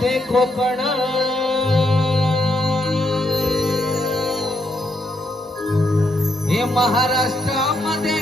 ते कोकण. हे महाराष्ट्रामध्ये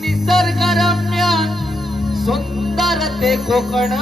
निसर्गरम्य सुंदर ते कोकण.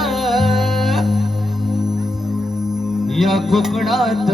या कोकणात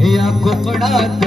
या कोकणात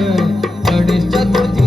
गणेश चतुर्थी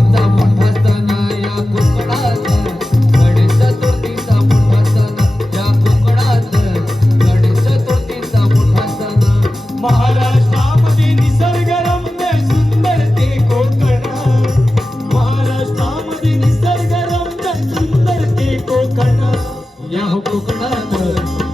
या हो कोकणात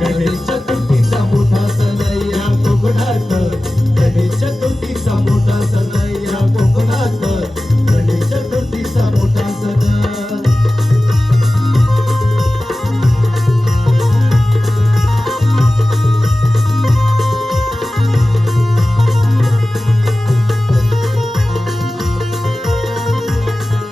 गणेश